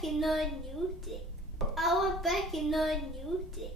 back in on music. Our back in on music.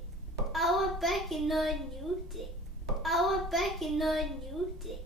Our back in on music. Our back in on music.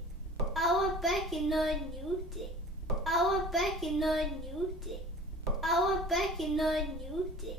Our back in on music. Our back in on music. Our back in on music.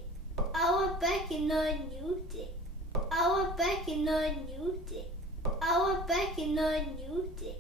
Our back in on music. Our back in on music. Our back in on music.